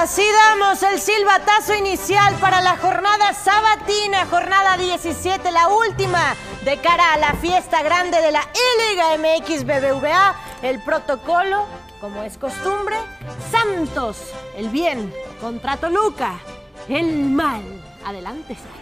Así damos el silbatazo inicial para la jornada sabatina, jornada 17, la última de cara a la fiesta grande de la E-Liga MX BBVA. El protocolo, como es costumbre, Santos, el bien contra Toluca, el mal. Adelante, Sai.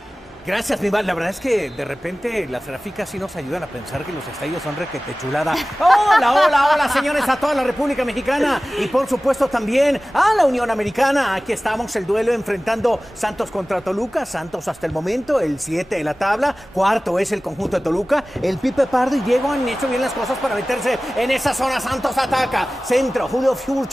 Gracias, Nival. La verdad es que de repente las gráficas sí nos ayudan a pensar que los estadios son requete chulada. Hola, hola, hola, señores, a toda la República Mexicana y por supuesto también a la Unión Americana. Aquí estamos el duelo enfrentando Santos contra Toluca. Santos hasta el momento, el 7 de la tabla. Cuarto es el conjunto de Toluca. El Pipe Pardo y Diego han hecho bien las cosas para meterse en esa zona. Santos ataca. Centro, Julio Furch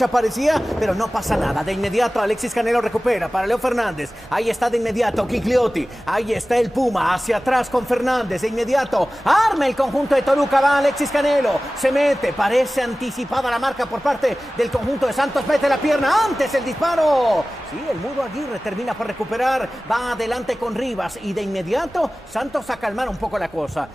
aparecía, pero no pasa nada. De inmediato Alexis Canelo recupera para Leo Fernández. Ahí está de inmediato Kikliotti. Ahí está está el Puma, hacia atrás con Fernández, de inmediato, arma el conjunto de Toluca, va Alexis Canelo, se mete, parece anticipada la marca por parte del conjunto de Santos, mete la pierna, antes el disparo, sí, el Mudo Aguirre termina por recuperar, va adelante con Rivas y de inmediato Santos a calmar un poco la cosa,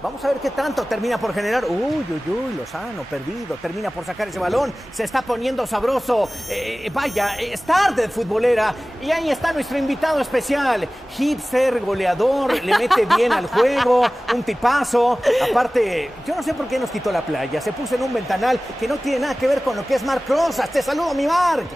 vamos a ver qué tanto termina por generar, uy, uy, uy, Lozano perdido, termina por sacar ese balón, se está poniendo sabroso, eh, vaya, es tarde futbolera, y ahí está nuestro invitado especial, hipster goleador, le mete bien al juego, un tipazo. Aparte, yo no sé por qué nos quitó la playa. Se puso en un ventanal que no tiene nada que ver con lo que es Marc Rosas. Te saludo, mi Marc.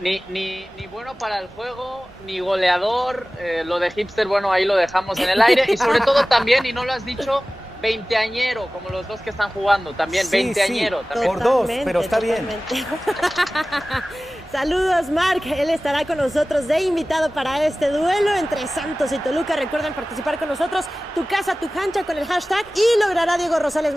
Ni, ni, ni, bueno para el juego, ni goleador. Eh, lo de hipster, bueno, ahí lo dejamos en el aire. Y sobre todo también, y no lo has dicho, veinteañero, como los dos que están jugando, también veinteañero. Por dos, pero está bien. Saludos, Mark. Él estará con nosotros de invitado para este duelo entre Santos y Toluca. Recuerden participar con nosotros. Tu casa, tu cancha con el hashtag y logrará Diego Rosales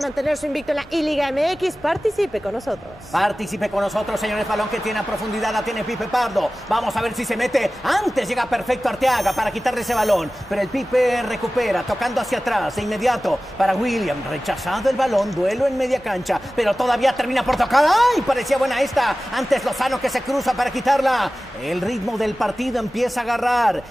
mantener su invicto en la I-Liga MX. Participe con nosotros. Participe con nosotros, señores. Balón que tiene a profundidad, la tiene Pipe Pardo. Vamos a ver si se mete. Antes llega perfecto Arteaga para quitarle ese balón. Pero el Pipe recupera, tocando hacia atrás de inmediato para William. Rechazado el balón, duelo en media cancha. Pero todavía termina por tocar. ¡Ay! Parecía buena esta. Antes Lozano que se cruza para quitarla. El ritmo del partido empieza a agarrar,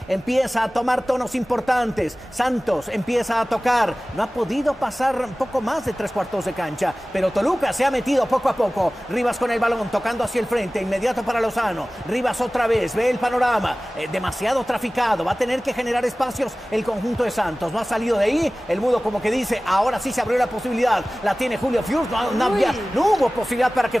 empieza a tomar tonos importantes. Santos empieza a tocar. No ha podido pasar un poco más de tres cuartos de cancha, pero Toluca se ha metido poco a poco. Rivas con el balón, tocando hacia el frente, inmediato para Lozano. Rivas otra vez, ve el panorama. Eh, demasiado traficado, va a tener que generar espacios el conjunto de Santos. No ha salido de ahí. El mudo como que dice, ahora sí se abrió la posibilidad. La tiene Julio Furch. No, no hubo posibilidad para que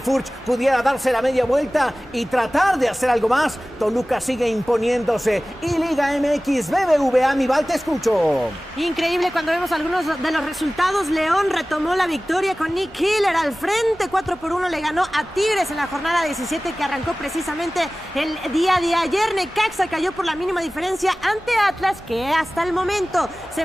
Furch pudiera darse la media vuelta y tratar de hacer algo más. Toluca sigue imponiéndose. Y Liga MX, BBVA, mi te escucho. Increíble cuando vemos algunos de los resultados. León retomó la victoria con Nick Killer al frente. 4 por 1 le ganó a Tigres en la jornada 17 que arrancó precisamente el día de ayer. Necaxa cayó por la mínima diferencia ante Atlas que hasta el momento se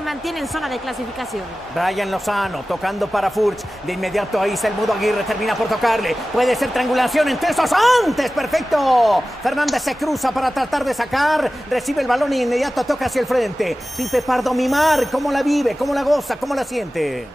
mantiene en zona de clasificación. Brian Lozano tocando para Furch. De inmediato ahí está el Mudo Aguirre. Termina por tocarle. Puede ser triangulación entre esos antes. Perfecto. Fernández se cruza para tratar de sacar. Recibe el balón y inmediato toca hacia el frente. Pipe Pardo Mimar, ¿cómo la vive? ¿Cómo la goza? ¿Cómo la siente?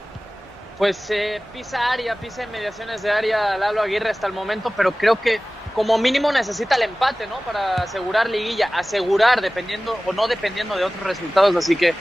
Pues eh, pisa área, pisa inmediaciones de área Lalo Aguirre hasta el momento, pero creo que como mínimo necesita el empate, ¿no? Para asegurar liguilla, asegurar dependiendo o no dependiendo de otros resultados. Así que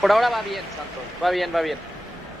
por ahora va bien, Santos, va bien, va bien.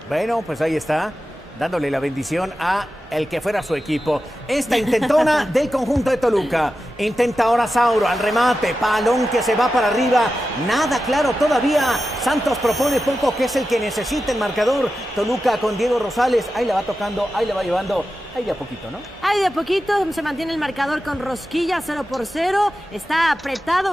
Bueno, pues ahí está, dándole la bendición a el que fuera su equipo. Esta intentona del conjunto de Toluca. Intenta ahora Sauro al remate. Palón que se va para arriba. Nada claro todavía. Santos propone poco que es el que necesita el marcador. Toluca con Diego Rosales. Ahí le va tocando, ahí le va llevando. Ahí de a poquito, ¿no? Ahí de a poquito se mantiene el marcador con Rosquilla 0 por 0. Está apretado.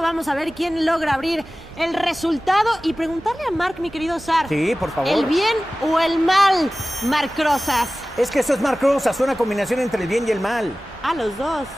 Vamos a ver quién logra abrir el resultado y preguntarle a Marc, mi querido Sar. Sí, por favor. ¿El bien o el mal, Marc Rosas? Es que eso es Marc Rosas, una combinación entre el bien y el mal. Ah, los dos.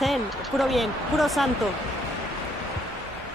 Zen, puro bien, puro santo.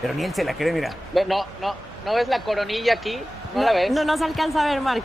Pero ni él se la cree, mira. No, no, ¿no ves la coronilla aquí? ¿No, la ves? No, no se alcanza a ver, Marc.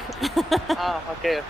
Ah, ok.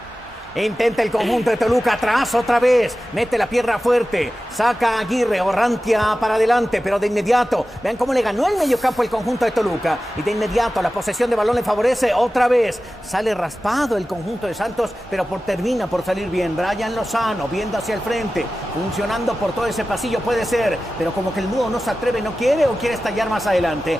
Intenta el conjunto de Toluca atrás otra vez. Mete la pierna fuerte. Saca a Aguirre. Orrantia para adelante. Pero de inmediato. Vean cómo le ganó el medio campo el conjunto de Toluca. Y de inmediato la posesión de balón le favorece otra vez. Sale raspado el conjunto de Santos. Pero por, termina por salir bien. Brian Lozano viendo hacia el frente. Funcionando por todo ese pasillo puede ser. Pero como que el mudo no se atreve, no quiere o quiere estallar más adelante.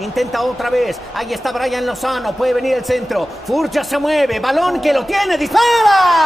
Intenta otra vez. Ahí está Brian Lozano. Puede venir el centro. Furcha se mueve. Balón que lo tiene. ¡Dispara!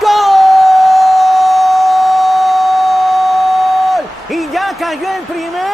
¡Gol! y ya cayó el primero.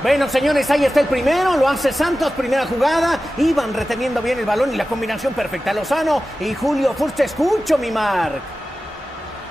Bueno, señores, ahí está el primero, lo hace Santos, primera jugada, iban reteniendo bien el balón y la combinación perfecta. Lozano y Julio Furch, te escucho, mi Marc.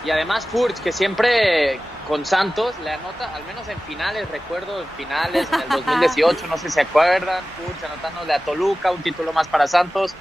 Y además Furch, que siempre con Santos le anota, al menos en finales, recuerdo en finales, en el 2018, no sé si se acuerdan, Furch anotándole a Toluca, un título más para Santos.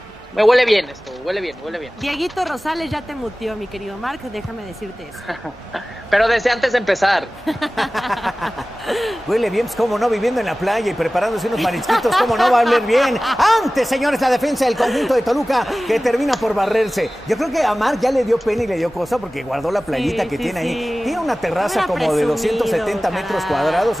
Me huele bien esto, huele bien, huele bien. Dieguito Rosales ya te mutió, mi querido Marc, déjame decirte eso. Pero desde antes de empezar. Huele bien, pues cómo no, viviendo en la playa y preparándose unos marisquitos, cómo no va a oler bien. Antes, señores, la defensa del conjunto de Toluca que termina por barrerse. Yo creo que a Mar ya le dio pena y le dio cosa porque guardó la playita Sí, que sí, tiene sí. ahí. Tiene una terraza Era como de presumido, 270 metros caray. cuadrados,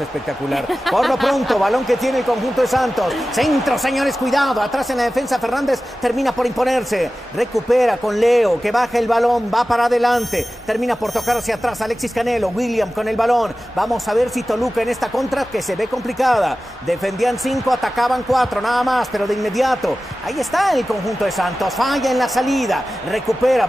espectacular. Por lo pronto, balón que tiene el conjunto de Santos. Centro, señores, cuidado. Atrás en la defensa, Fernández termina por imponerse. Recupera con Leo, que baja el balón, va para adelante. Termina por tocar hacia atrás Alexis Canelo. William con el balón. Vamos a ver si Toluca en esta contra que se ve complicada. Defendían cinco, atacaban cuatro, nada más, pero de inmediato. Ahí está el conjunto de Santos. Falla en la salida. Recupera.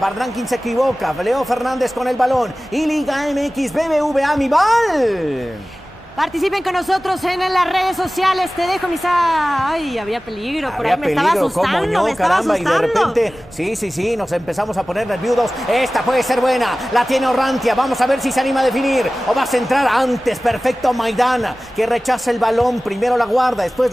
Bardrankin se equivoca. Leo Fernández con el balón. Y Liga MX BBVA, mi bal. Participen con nosotros en las redes sociales. Te dejo mis. Ay, había peligro. Por Había ahí me estaba peligro, cómo asustando. no, me estaba caramba, y de asustando. repente, sí, sí, sí, nos empezamos a poner nerviosos. Esta puede ser buena, la tiene Orrantia, vamos a ver si se anima a definir o va a centrar antes. Perfecto Maidana, que rechaza el balón, primero la guarda, después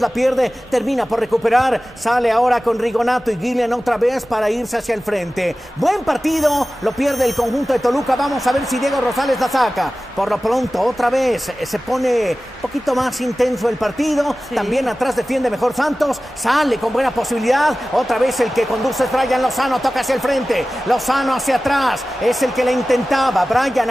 la pierde, termina por recuperar, sale ahora con Rigonato y Gillian otra vez para irse hacia el frente. Buen partido, lo pierde el conjunto de Toluca, vamos a ver si Diego Rosales la saca. Por lo pronto, otra vez eh, se pone un poquito más intenso el partido, Sí. también atrás defiende mejor Santos, sale con buena posibilidad, otra vez el que conduce es Brian Lozano, toca hacia el frente, Lozano hacia atrás, es el que le intentaba, Brian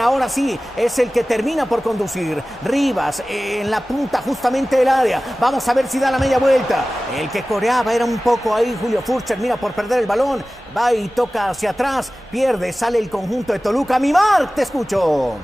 ahora sí, es el que termina por conducir, Rivas eh, en la punta justamente del área, vamos a ver si da la media vuelta, el que coreaba era un poco ahí, Julio Furcher, mira por perder el balón, va y toca hacia atrás, pierde, sale el conjunto de Toluca, mi Marc, te escucho.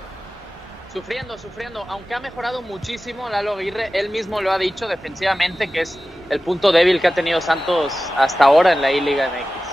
Sufriendo, sufriendo, aunque ha mejorado muchísimo Lalo Aguirre, él mismo lo ha dicho defensivamente, que es el punto débil que ha tenido Santos hasta ahora en la I-Liga MX.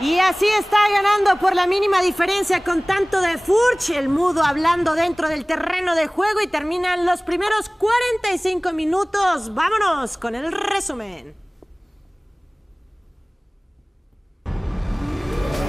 Y así está ganando por la mínima diferencia con tanto de Furch, el mudo hablando dentro del terreno de juego y terminan los primeros 45 minutos. Vámonos con el resumen.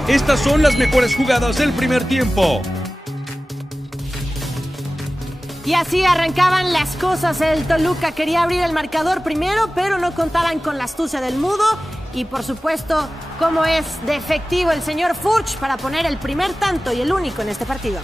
Estas son las mejores jugadas del primer tiempo. Y así arrancaban las cosas. El Toluca quería abrir el marcador primero, pero no contaban con la astucia del mudo. Y por supuesto, cómo es de efectivo el señor Furch para poner el primer tanto y el único en este partido.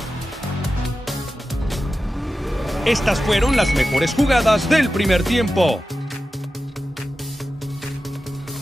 Estas fueron las mejores jugadas del primer tiempo.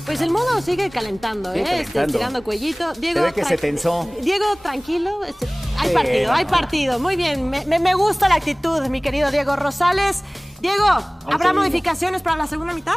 Pues el mudo sigue calentando, Sigue ¿eh? Este, calentando. estirando cuellito. Diego, ve que se tensó. Diego, tranquilo. este, hay partido, hay partido. Muy bien, me, gusta la actitud, mi querido Diego Rosales. Diego, ¿habrá modificaciones para la segunda mitad?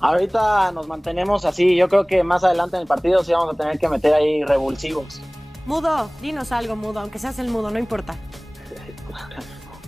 Ahorita nos mantenemos así. Yo creo que más adelante en el partido sí vamos a tener que meter ahí revulsivos. Mudo, dinos algo, mudo, aunque seas el mudo, no importa.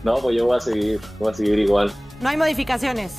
No, pues yo voy a seguir, voy a seguir igual. No hay modificaciones.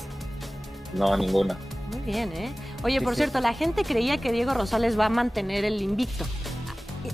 No, ninguna. Muy bien, ¿eh? Oye, por sí. cierto, la gente creía que Diego Rosales va a mantener el invicto.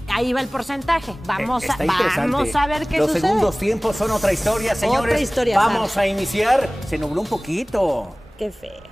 Ahí va el porcentaje. Vamos, a, vamos a ver qué Los sucede. segundos tiempos son otra historia, señores. Otra historia, Vamos a iniciar. Se nubló un poquito. Qué feo.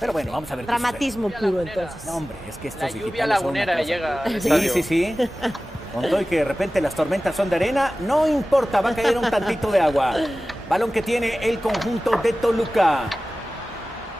Pero bueno, vamos a ver. qué Dramatismo puro, entonces. No, hombre, es que estos La lluvia lagunera llega Sí, estadio. sí, sí. Con todo y que de repente las tormentas son de arena, no importa, va a caer un tantito de agua. Balón que tiene el conjunto de Toluca.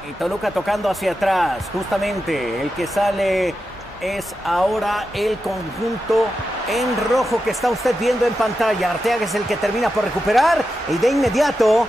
Y Toluca tocando hacia atrás, justamente. El que sale es ahora el conjunto en rojo que está usted viendo en pantalla. Arteaga es el que termina por recuperar y de inmediato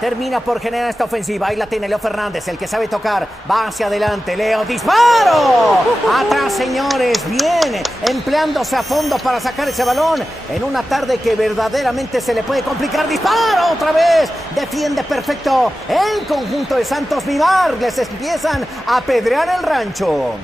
termina por generar esta ofensiva. Ahí la tiene Leo Fernández, el que sabe tocar. Va hacia adelante. Leo, disparo. Atrás, señores. Viene empleándose a fondo para sacar ese balón en una tarde que verdaderamente se le puede complicar. Disparo otra vez. Defiende perfecto el conjunto de Santos Vivar. Les empiezan a apedrear el rancho.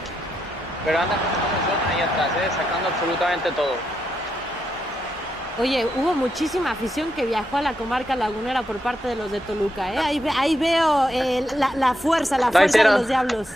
Pero anda con zona ahí atrás, ¿eh? sacando absolutamente todo. Oye, hubo muchísima afición que viajó a la comarca lagunera por parte de los de Toluca. ¿eh? Ahí, ve- ahí veo eh, la, la fuerza, la No fuerza de los diablos.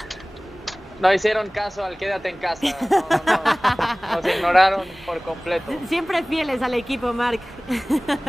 No hicieron caso al quédate en casa. No, no, no. Nos ignoraron por completo. Siempre fieles al equipo, Marc.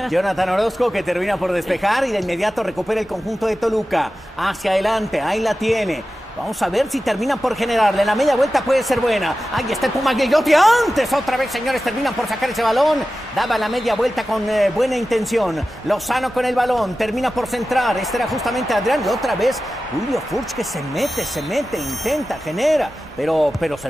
Jonathan Orozco que termina por despejar y de inmediato recupera el conjunto de Toluca. Hacia adelante, ahí la tiene. Vamos a ver si termina por generarle. La media vuelta puede ser buena. Ahí está el Puma Guillotti. Antes, otra vez, señores, terminan por sacar ese balón. Daba la media vuelta con eh, buena intención. Lozano con el balón. Termina por centrar. Este era justamente Adrián. Y otra vez, Julio Furch que se mete, se mete, intenta, genera. Pero, pero se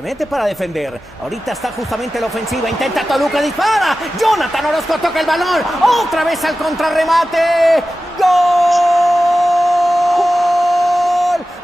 mete para defender. Ahorita está justamente la ofensiva. Intenta Toluca, dispara. Jonathan Orozco toca el balón. Otra vez al contrarremate. ¡Gol!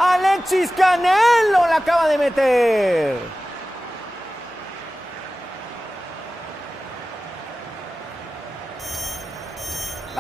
Alexis Canelo la acaba de meter.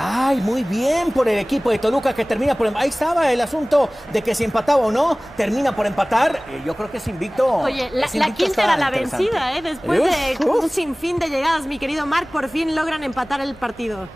Ay, muy bien por el equipo de Toluca que termina por... em- Ahí estaba el asunto de que si empataba o no, termina por empatar. Eh, yo creo que es invicto. Oye, la, quinta era la vencida, ¿eh? Después Uf, de uf. un sinfín de llegadas, mi querido Marc, por fin logran empatar el partido.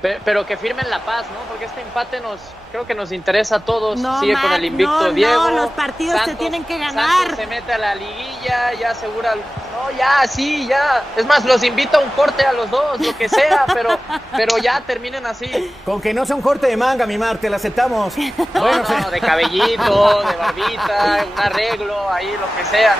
Pe- Pero que firmen la paz, ¿no? Porque este empate nos creo que nos interesa a todos. No, Sigue con el invicto no, no, Diego. los partidos se tienen que ganar. Santos se mete a la liguilla, ya asegura. No, ya, sí, ya. Es más, los invito a un corte a los dos, lo que sea, pero, pero ya terminen así. Con que no sea un corte de manga, mi Marte, la aceptamos. No, Bueno, no, se- de cabellito, de barbita, un arreglo, ahí lo que sea.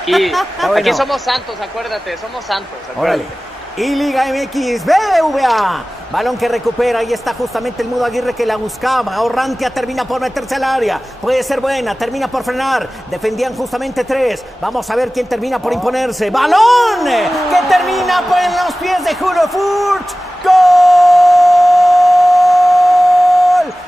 Aquí, bueno. aquí somos santos, acuérdate, somos santos. Órale. acuérdate. Y Liga MX, BBVA. Balón que recupera. Ahí está justamente el Mudo Aguirre que la buscaba. Orrantia termina por meterse al área. Puede ser buena. Termina por frenar. Defendían justamente tres. Vamos a ver quién termina por imponerse. Balón que termina por en los pies de Julio Furch. ¡Gol!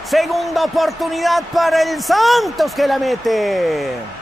Segunda oportunidad para el Santos que la mete.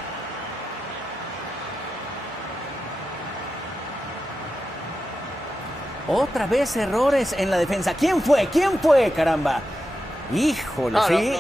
Otra vez errores en la defensa. ¿Quién fue? ¿Quién fue, caramba? Híjole, No, sí.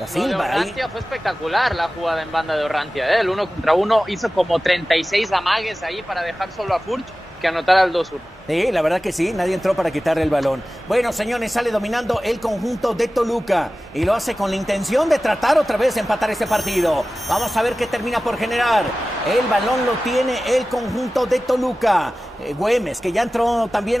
la Silva ahí. Fue espectacular la jugada en banda de Orrantia. ¿eh? El uno contra uno hizo como 36 amagues ahí para dejar solo a Furch que anotara el 2-1. Sí, la verdad que sí, nadie entró para quitarle el balón. Bueno, señores, sale dominando el conjunto de Toluca y lo hace con la intención de tratar otra vez de empatar este partido. Vamos a ver qué termina por generar. El balón lo tiene el conjunto de Toluca. Eh, Güemes, que ya entró también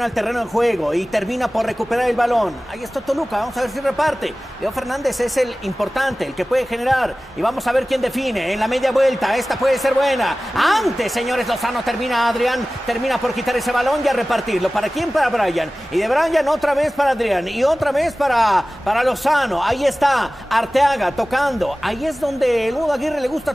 al terreno de juego y termina por recuperar el balón. Ahí está Toluca, vamos a ver si reparte. Leo Fernández es el importante, el que puede generar. Y vamos a ver quién define en la media vuelta. Esta puede ser buena. Antes, señores, Lozano termina Adrián, termina por quitar ese balón y a repartirlo. ¿Para quién? Para Brian. Y de Brian otra vez para Adrián. Y otra vez para, para Lozano. Ahí está Arteaga tocando. Ahí es donde el Mudo Aguirre le gusta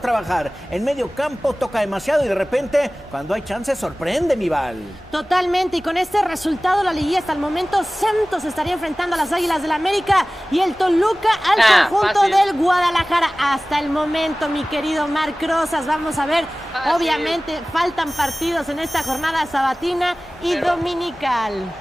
trabajar. En medio campo toca demasiado y de repente, cuando hay chance, sorprende mi Val. Totalmente, y con este resultado la liguilla hasta el momento Santos estaría enfrentando a las Águilas del América y el Toluca al Ah, conjunto fácil. del Guadalajara. Hasta el momento, mi querido Marc Rosas, vamos a ver, Fácil. obviamente faltan partidos en esta jornada sabatina y Pero- dominical.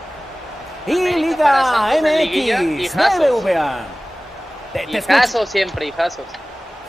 Y Liga MX. BBVA. Te- te escucho. Hijazos siempre, hijazos.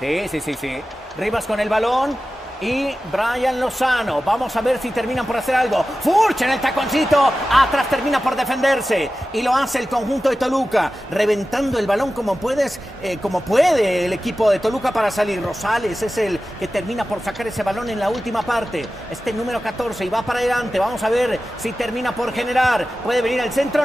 Sí, sí, sí, sí. Rivas con el balón y Brian Lozano. Vamos a ver si terminan por hacer algo. Furch en el taconcito. Atrás termina por defenderse. Y lo hace el conjunto de Toluca. Reventando el balón como puedes, eh, como puede el equipo de Toluca para salir. Rosales es el que termina por sacar ese balón en la última parte. Este número 14 y va para adelante. Vamos a ver si termina por generar. Puede venir al centro,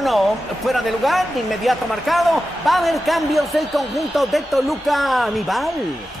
no. Fuera de lugar, de inmediato marcado. Va a haber cambios del conjunto de Toluca. Nival.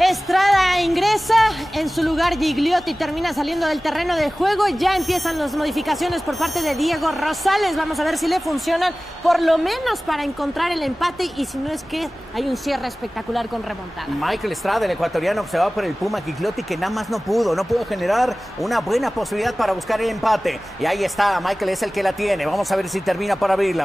Estrada ingresa, en su lugar Gigliotti termina saliendo del terreno de juego ya empiezan las modificaciones por parte de Diego Rosales. Vamos a ver si le funcionan, por lo menos para encontrar el empate y si no es que hay un cierre espectacular con remontada. Michael Estrada, el ecuatoriano va por el Puma Gigliotti, que nada más no pudo, no pudo generar una buena posibilidad para buscar el empate. Y ahí está, Michael es el que la tiene. Vamos a ver si termina por abrirla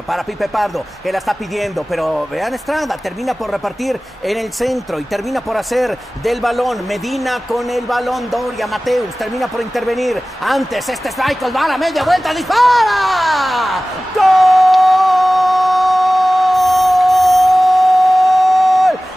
para Pipe Pardo, que la está pidiendo. Pero vean Estrada, termina por repartir en el centro y termina por hacer del balón. Medina con el balón, Doria Mateus termina por intervenir. Antes, este es Michael, va a la media vuelta, dispara. ¡Gol!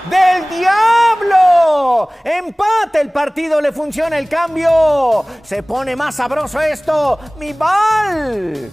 del diablo. Empate el partido, le funciona el cambio. Se pone más sabroso esto. Mi bal.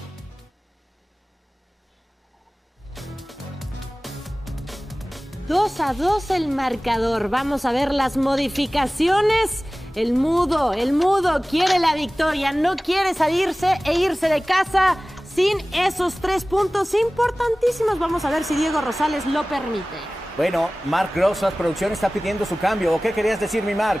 2 a 2 el marcador. Vamos a ver las modificaciones. El mudo, el mudo quiere la victoria, no quiere salirse e irse de casa sin esos tres puntos importantísimos. Vamos a ver si Diego Rosales lo permite. Bueno, Marc Rosas, producción está pidiendo su cambio. ¿O qué querías decir, mi Marc?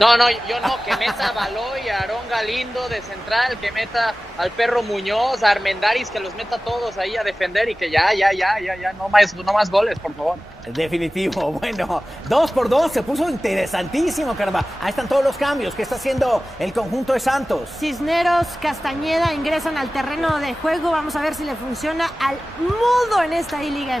No, no, yo no, que meta a Baloy, a Aarón Galindo de central, que meta al perro Muñoz, a Armendaris, que los meta todos ahí a defender y que ya, ya, ya, ya, ya, no más, no más goles, por favor. Definitivo, bueno, dos por dos, se puso interesantísimo, caramba. Ahí están todos los cambios que está haciendo el conjunto de Santos. Cisneros, Castañeda ingresan al terreno de juego. Vamos a ver si le funciona al mudo en esta I-Liga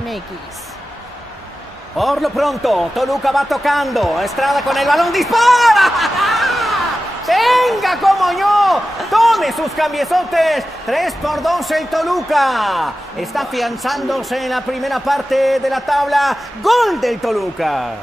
MX. Por lo pronto, Toluca va tocando. Estrada con el balón, dispara. ¡Venga, como yo! ¡Tome sus cambiezotes! 3 por 2 el Toluca. Está afianzándose en la primera parte de la tabla. Gol del Toluca.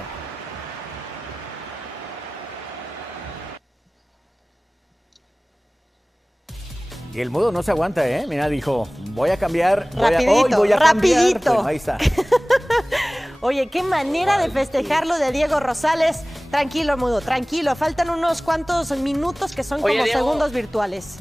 Y el mudo no se aguanta, ¿eh? Mira, dijo, voy a cambiar. Voy a, hoy voy a cambiar. rapidito. Bueno, ahí está. Oye, qué manera de festejarlo de Diego Rosales. Tranquilo, mudo, tranquilo. Faltan unos cuantos minutos que son Oye, como Diego. segundos virtuales.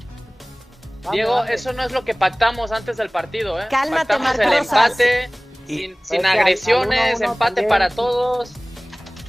Diego, eso no es lo que pactamos antes del partido, ¿eh? Cálmate, pactamos el empate, Y- sin, Es sin que al- agresiones, uno uno empate también. para todos.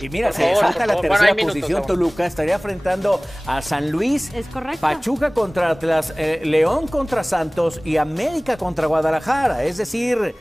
Y mira, Por se favor, salta la tercera Bueno, hay minutos posición. Toluca, estaría enfrentando a San Luis, Es correcto. Pachuca contra Atlas, eh, León contra Santos y América contra Guadalajara. Es decir,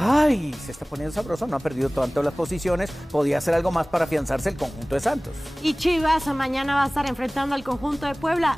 ay, se está poniendo sabroso, no ha perdido tanto las posiciones, podía hacer algo más para afianzarse el conjunto de Santos. Y Chivas mañana va a estar enfrentando al conjunto de Puebla.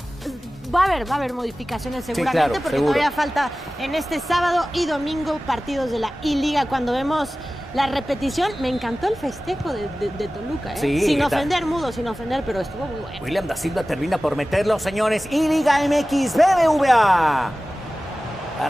Va a haber, va a haber modificaciones seguramente claro, porque seguro. todavía falta en este sábado y domingo partidos de la I-Liga. Cuando vemos la repetición, me encantó el festejo de, de- de Toluca. ¿eh? Sí, sin ofender, mudo, sin ofender, pero estuvo muy bueno. William da Silva termina por meterlo, señores. Y Liga MX, BBVA.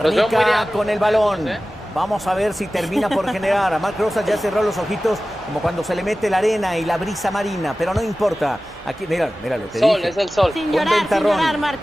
Muy Arnica con el balón. ¿eh? Vamos a ver si termina por generar. A Marc Rosas ya cerró los ojitos como cuando se le mete la arena y la brisa marina, pero no importa. Aquí, mira, míralo, te Sol, dije. es el sol. Sin llorar, sin llorar, Marc.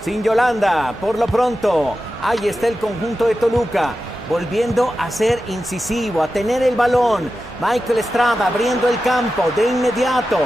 Sin Yolanda, por lo pronto, ahí está el conjunto de Toluca, volviendo a ser incisivo, a tener el balón. Michael Estrada abriendo el campo de inmediato.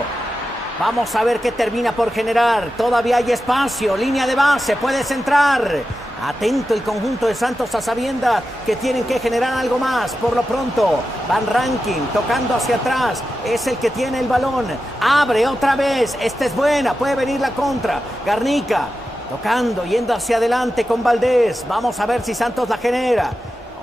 Vamos a ver qué termina por generar. Todavía hay espacio, línea de base, puede centrar. Atento el conjunto de Santos a sabienda que tienen que generar algo más. Por lo pronto, Van Ranking tocando hacia atrás. Es el que tiene el balón. Abre otra vez. Esta es buena. Puede venir la contra. Garnica tocando, yendo hacia adelante con Valdés. Vamos a ver si Santos la genera.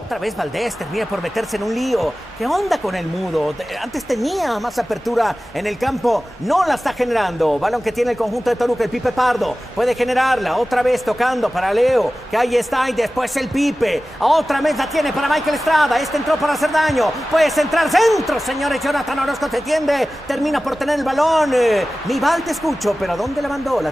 Otra vez Valdés termina por meterse en un lío. ¿Qué onda con el mudo? Antes tenía más apertura en el campo. No la está generando. Balón que tiene el conjunto de Toluca, el Pipe Pardo. Puede generarla. Otra vez tocando para Leo. Que ahí está. Y después el Pipe. Otra vez la tiene para Michael Estrada. Este entró para hacer daño. Puede centrar centro, señores. Jonathan Orozco te tiende. Termina por tener el balón. Eh, Nival te escucho. Pero ¿a dónde la mandó? La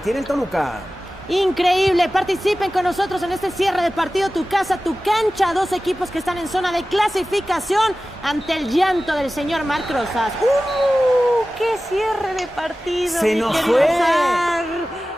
tiene el Toluca. Increíble, participen con nosotros en este cierre de partido Tu Casa, Tu Cancha, dos equipos que están en zona de clasificación ante el llanto del señor Marc Rosas. ¡Uh! ¡Qué cierre de partido! Se nos fue. Sar!